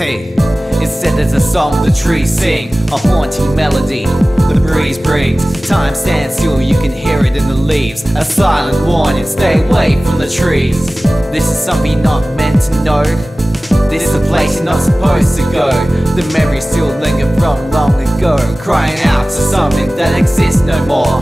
Instead there's a song the trees sing A haunting melody the breeze brings. Time stands still, you can hear it in the leaves. A silent warning, stay away from the trees. This is something not meant to know. This is a place you're not supposed to go. The memories still linger from long ago Crying out to something that exists no more.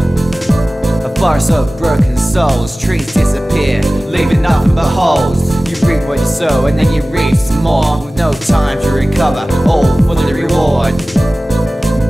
A forest of broken souls Trees disappear, leaving nothing but holes reap what you sow and then you reap some more With no time to recover, all for the reward.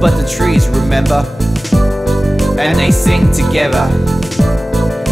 But the trees remember And they sing together.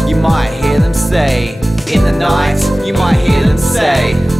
You might hear them say In the night, you might hear them say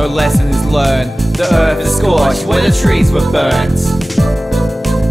no lesson is learned. The earth is scorched where the trees were burnt.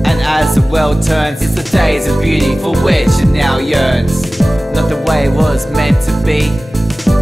And as the world turns, it's the days of beauty for which it now yearns. Not the way it was meant to be.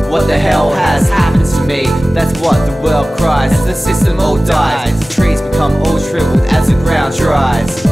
What the hell has happened to me? That's what the world cries as the system all dies. The trees become all shriveled as the ground dries.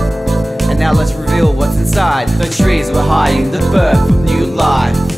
And now let's reveal what's inside. The trees were hiding the birth of new life.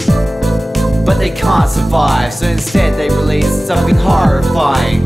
But they can't survive, so instead they release something horrifying.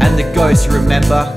And the ghosts remember,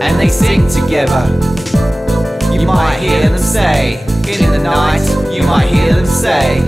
and they sing together. You might hear them say, in the night, you might hear them say,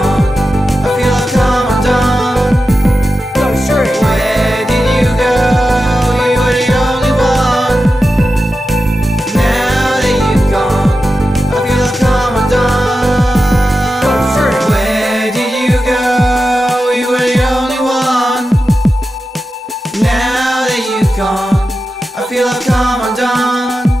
come undone.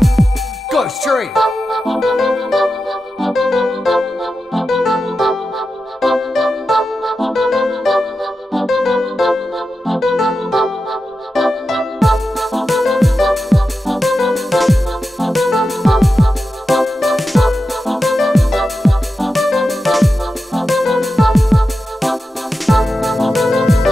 Ghost tree.